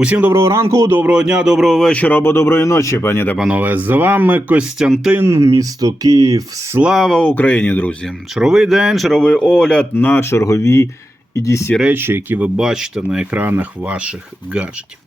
Усім доброго ранку, доброго дня, доброго вечора або доброї ночі, пані та панове. З вами Костянтин, місто Київ. Слава Україні, друзі! Черговий день, черговий огляд на чергові EDC речі, які ви бачите на екранах ваших гаджетів.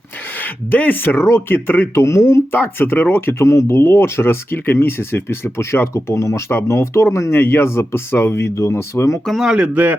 Десь роки три тому, так, це три роки тому було. Через кілька місяців після початку повномасштабного вторгнення я записав відео на своєму каналі, де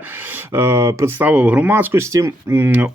е, представив громадськості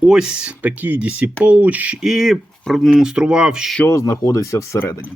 ось такий DC Pouch і продемонстрував, що знаходиться всередині.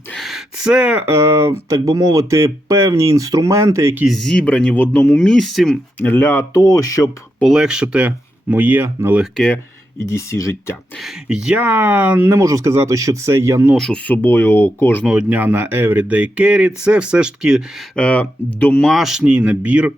Це, е, так би мовити, певні інструменти, які зібрані в одному місці для того, щоб полегшити моє нелегке EDC життя. Я не можу сказати, що це я ношу з собою кожного дня на Everyday Carry. Це все ж таки е, домашній набір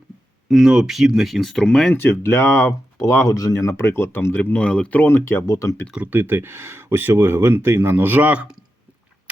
необхідних інструментів для полагодження, наприклад, там дрібної електроніки або там підкрутити осьові гвинти на ножах.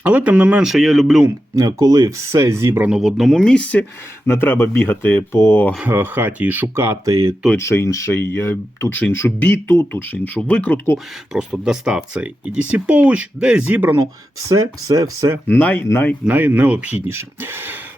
Але тим не менше, я люблю, е, коли все зібрано в одному місці. Не треба бігати по е, хаті і шукати той чи інший, е, ту чи іншу біту, ту чи іншу викрутку. Просто достав цей EDC Pouch, де зібрано все, все, все най-най найнеобхідніше.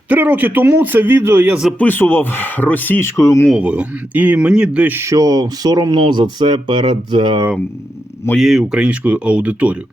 Три роки тому це відео я записував російською мовою, і мені дещо соромно за це перед е, моєю українською аудиторією.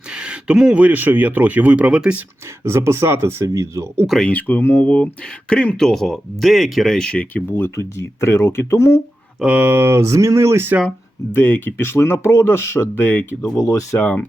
Тому вирішив я трохи виправитись, записати це відео українською мовою. Крім того, деякі речі, які були тоді три роки тому, е, змінилися. Деякі пішли на продаж, деякі довелося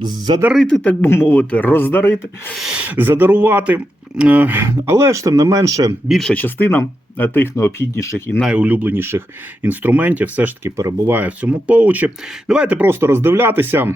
задарити, так би мовити, роздарити, задарувати. Е, Але ж тим не менше, більша частина е, тих необхідніших і найулюбленіших інструментів все ж таки перебуває в цьому поучі. Давайте просто роздивлятися.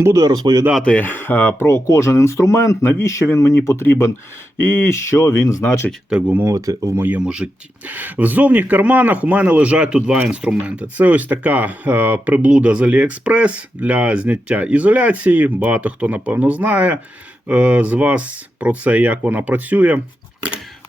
Буду я розповідати е, про кожен інструмент, навіщо він мені потрібен, і що він значить, так би мовити, в моєму житті. В зовніх карманах у мене лежать тут два інструменти. Це ось така е, приблуда з AliExpress для зняття ізоляції. Багато хто, напевно, знає е, з вас про це, як вона працює.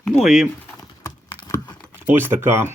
Ну і ось така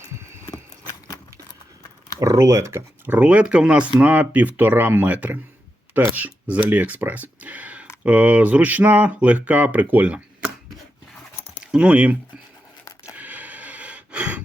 рулетка. Рулетка в нас на півтора метри. Теж з AliExpress. Е, зручна, легка, прикольна. Ну і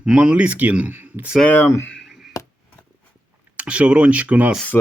Манліскін. Це шеврончик у нас е,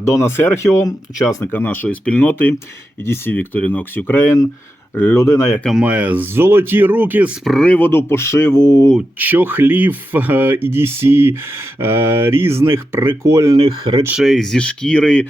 Дона Серхіо, учасника нашої спільноти EDC Victorinox Ukraine. Людина, яка має золоті руки з приводу пошиву чохлів е, EDC, е, різних прикольних речей зі шкіри. Е,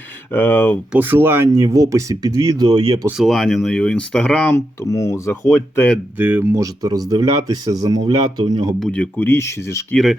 В посиланні в описі під відео є посилання на його інстаграм, тому заходьте, можете роздивлятися, замовляти у нього будь-яку річ зі шкіри.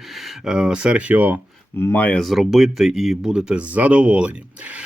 Серхіо має зробити і будете задоволені.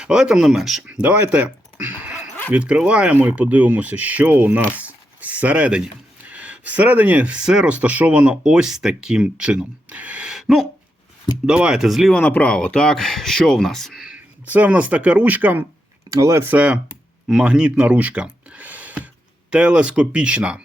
Але тим не менше, давайте відкриваємо і подивимося, що у нас всередині. Всередині все розташовано ось таким чином. Ну, давайте зліва направо. Так, що в нас? Це в нас така ручка, але це магнітна ручка. Телескопічна.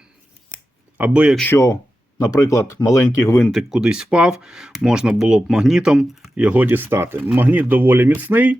Аби якщо, наприклад, маленький гвинтик кудись впав, можна було б магнітом його дістати. Магніт доволі міцний,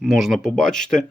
можна побачити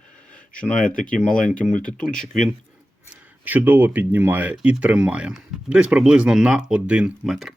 що навіть такий маленький мультитульчик він чудово піднімає і тримає. Десь приблизно на 1 метр.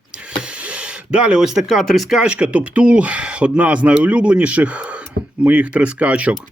Далі, ось така трискачка, топтул, одна з найулюбленіших моїх трискачок.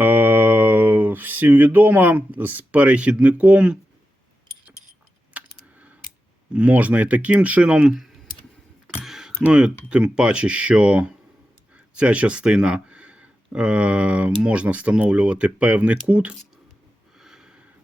Е, всім відома з перехідником. Можна і таким чином. Ну і тим паче, що ця частина можна встановлювати певний кут.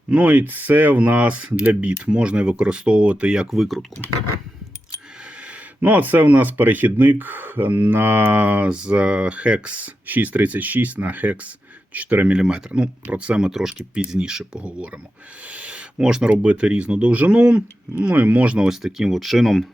Ну і це в нас для біт. Можна використовувати як викрутку. Ну, а це в нас перехідник на з Hex 636 на Hex 4 мм. Ну, про це ми трошки пізніше поговоримо. Можна робити різну довжину, ну і можна ось таким от чином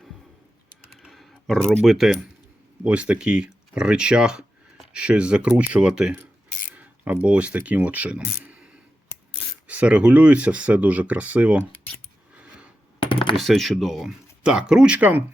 робити ось такий речах, щось закручувати або ось таким от чином. Все регулюється, все дуже красиво і все чудово. Так, ручка.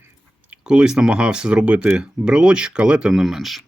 Колись намагався зробити брелочок, але тим не менше.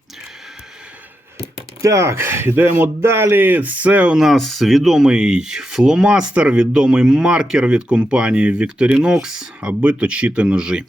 Так, йдемо далі. Це у нас відомий фломастер, відомий маркер від компанії Victorinox, аби точити ножі,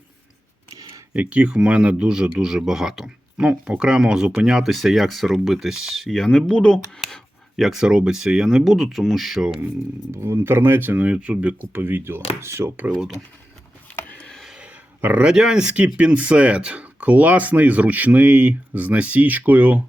яких в мене дуже-дуже багато. Ну, окремо зупинятися, як це робитись, я не буду. Як це робиться, я не буду, тому що в інтернеті на Ютубі купа відео з цього приводу. Радянський пінцет. Класний, зручний, з насічкою.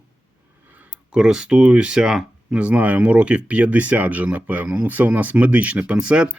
Користуюся, не знаю, йому років 50 вже, напевно. Ну, це у нас медичний пінцет.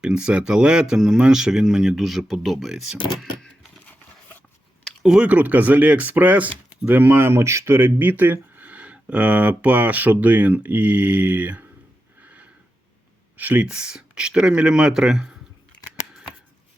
Пінцет, але, тим не менше, він мені дуже подобається. Викрутка з AliExpress, де маємо 4 біти е, PH1 і шліц 4 мм.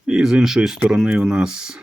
І з іншої сторони у нас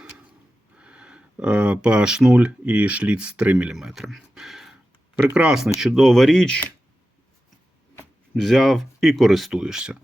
е, PH0 і шліц 3 мм. Прекрасна, чудова річ. Взяв і користуєшся.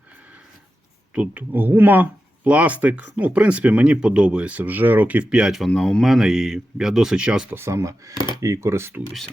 Тут гума, пластик. Ну, в принципі, мені подобається. Вже років 5 вона у мене, і я досить часто саме її користуюся.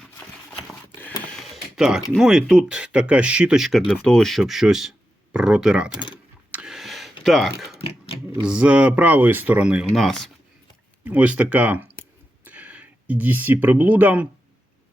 Так, ну і тут така щіточка для того, щоб щось протирати. Так, з правої сторони у нас ось така EDC приблуда.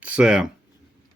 Це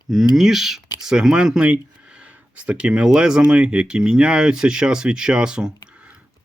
ніж сегментний з такими лезами, які міняються час від часу.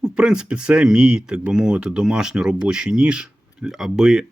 Ну, В принципі, це мій, так би мовити, домашній робочий ніж, аби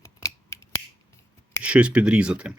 щось підрізати.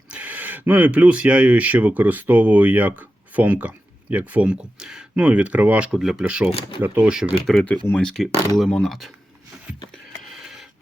Ну і плюс я її ще використовую як фомка. Як фомку. Ну і відкривашку для пляшок, для того, щоб відкрити уманський лимонад.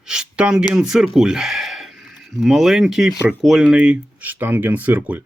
Штангенциркуль. Маленький, прикольний штангенциркуль.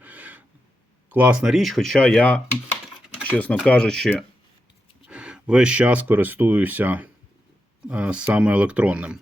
Класна річ, хоча я, чесно кажучи, весь час користуюся е, саме електронним.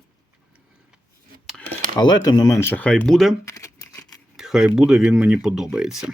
Але, тим не менше, хай буде. Хай буде, він мені подобається.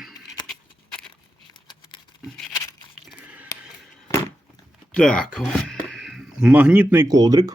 Так, магнітний ковдрик.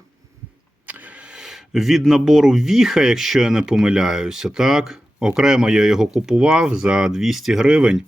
Від набору Віха, якщо я не помиляюся, так. Окремо я його купував за 200 гривень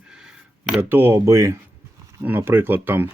для того, аби, ну, наприклад, там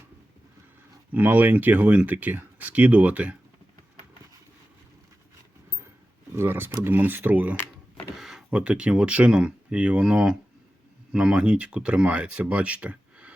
маленькі гвинтики скидувати. Зараз продемонструю. От таким от чином, і воно на магнітику тримається, бачите?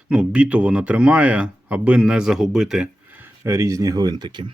Ну, біту воно тримає, аби не загубити різні гвинтики.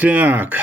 Так.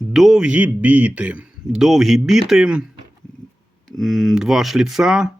Довгі біти. Довгі біти. Два шліца.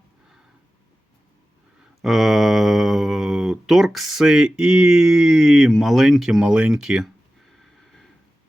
е, Торкси і маленькі-маленькі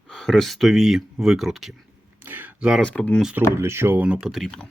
хрестові викрутки. Зараз продемонструю, для чого воно потрібно.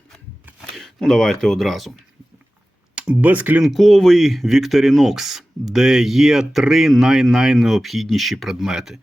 Ну, давайте одразу. Безклінковий Victorinox, де є три най-найнеобхідніші предмети.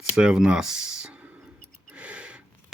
Це в нас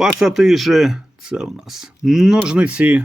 пасатижі, це в нас ножниці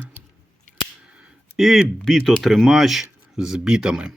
і бітотримач з бітами.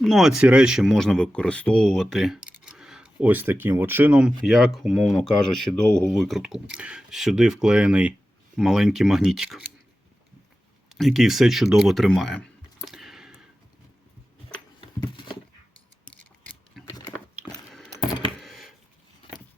Ну, а ці речі можна використовувати ось таким от чином, як, умовно кажучи, довгу викрутку. Сюди вклеєний маленький магнітик, який все чудово тримає.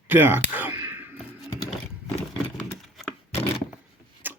Так.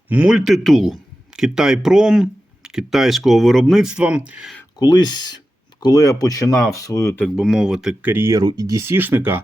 Мультитул. Китай-Пром китайського виробництва. Колись, коли я починав свою, так би мовити, кар'єру ідісішника,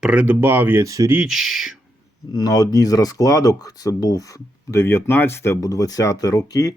придбав я цю річ на одній з розкладок. Це був 19 або 20 роки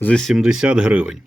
за 70 гривень.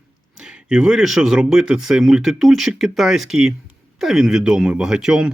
І вирішив зробити цей мультитульчик китайський, та він відомий багатьом.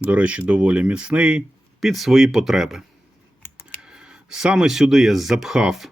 До речі, доволі міцний, під свої потреби. Саме сюди я запхав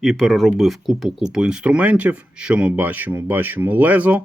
і переробив купу-купу інструментів. Що ми бачимо? Бачимо лезо,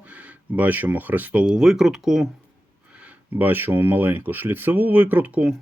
бачимо хрестову викрутку, бачимо маленьку шліцеву викрутку,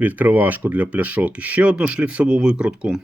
відкривашку для пляшок і ще одну шліцеву викрутку.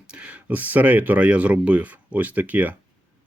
З серейтора я зробив ось таке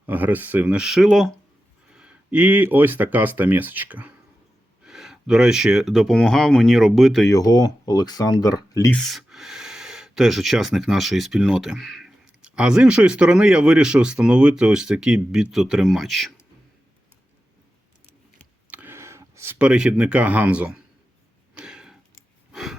агресивне шило. І ось така стамесочка. До речі, допомагав мені робити його Олександр Ліс, теж учасник нашої спільноти. А з іншої сторони, я вирішив встановити ось такий бітотримач з перехідника Ганзо.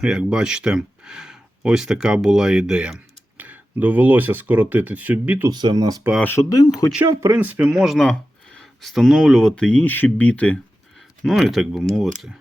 Як бачите, ось така була ідея. Довелося скоротити цю біту, це в нас PH1, хоча, в принципі, можна встановлювати інші біти. Ну і так би мовити,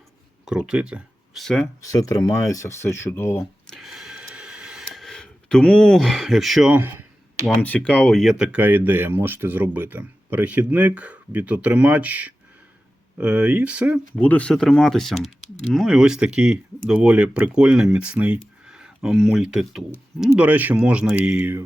крутити. Все, все тримається, все чудово. Тому, якщо вам цікаво, є така ідея, можете зробити. Перехідник, бітотримач. е, І все, буде все триматися. Ну і ось такий доволі прикольний, міцний е, мультитул. Ну, до речі, можна і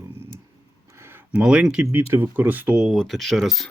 маленькі біти використовувати через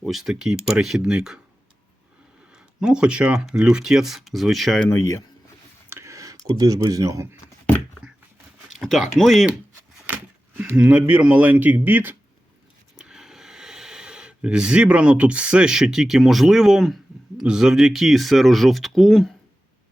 ось такий перехідник. Ну, хоча люфтець, звичайно, є. Куди ж без нього? Так, ну і набір маленьких біт. Зібрано тут все, що тільки можливо. Завдяки серу жовтку.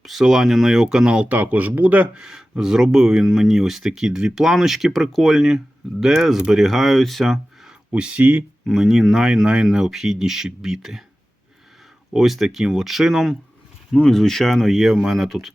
Посилання на його канал також буде. Зробив він мені ось такі дві планочки прикольні, де зберігаються усі мені най-найнеобхідніші біти. Ось таким от чином. Ну і, звичайно, є в мене тут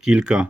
кілька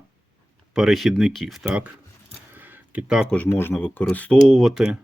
перехідників. так? Які також можна використовувати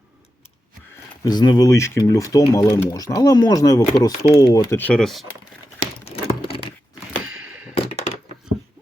з невеличким люфтом, але можна. Але можна і використовувати через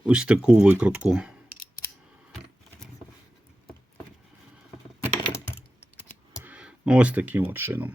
ось таку викрутку. Ну, Ось таким от чином.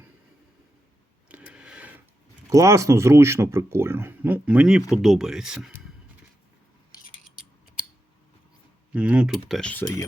Класно, зручно, прикольно. Ну, мені подобається. Ну, тут теж все є.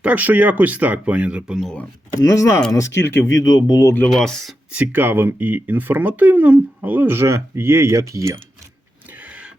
Так що якось так, пані та. Не знаю, наскільки відео було для вас цікавим і інформативним, але вже є як є.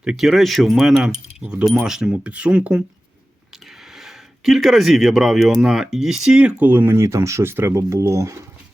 Такі речі у мене в домашньому підсумку. Кілька разів я брав його на EDC, коли мені там щось треба було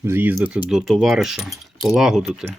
з'їздити до товариша, полагодити.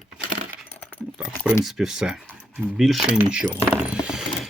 Так, в принципі, все. Більше нічого.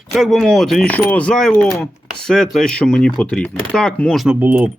Так би мовити, нічого зайвого, все те, що мені потрібно. Так, можна було б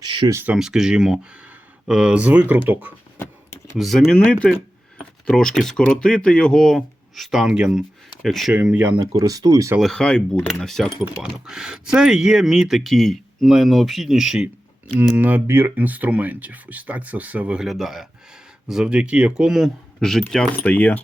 щось там, скажімо, е, з викруток замінити, трошки скоротити його, штанген, якщо їм я не користуюсь, але хай буде на всяк випадок. Це є мій такий найнеобхідніший набір інструментів. Ось так це все виглядає. Завдяки якому життя стає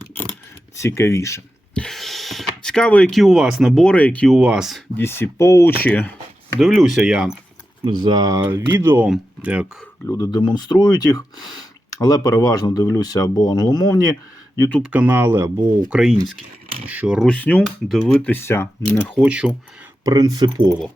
цікавішим. Цікаво, які у вас набори, які у вас DC поучі. Дивлюся я за відео, як люди демонструють їх, але переважно дивлюся або англомовні YouTube канали, або українські. Що русню дивитися не хочу принципово.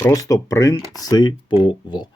Просто принципово.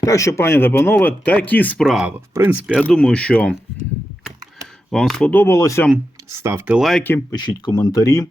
Так що, пані та панове, такі справи. В принципі, я думаю, що вам сподобалося. Ставте лайки, пишіть коментарі.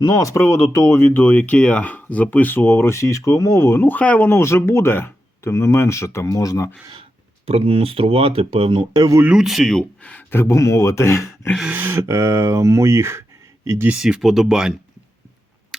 Ну, а з приводу того відео, яке я записував російською мовою, ну, хай воно вже буде. Тим не менше, там можна продемонструвати певну еволюцію, так би мовити, е, моїх EDC вподобань.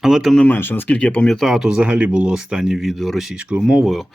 Але тим не менше, наскільки я пам'ятаю, то взагалі було останнє відео російською мовою.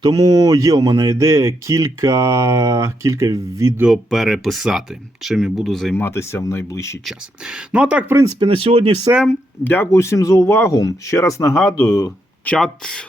Тому є у мене ідея кілька, кілька відео переписати, чим я буду займатися в найближчий час. Ну а так, в принципі, на сьогодні все. Дякую всім за увагу. Ще раз нагадую, чат.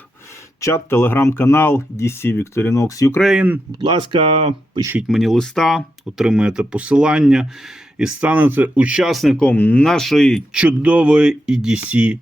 Чат, телеграм-канал DC Victorinox Ukraine. Будь ласка, пишіть мені листа, отримаєте посилання і станете учасником нашої чудової EDC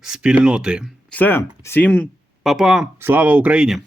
спільноти. Все, всім па-па, слава Україні!